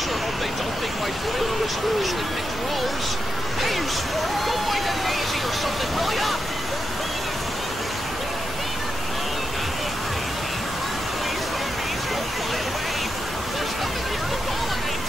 sure hope they don't think my toilet was officially picked rose. Hey, you swarm, go find a Daisy or something, hurry up!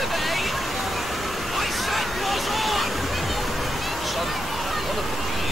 Today. I said was on! Suddenly, one of the bees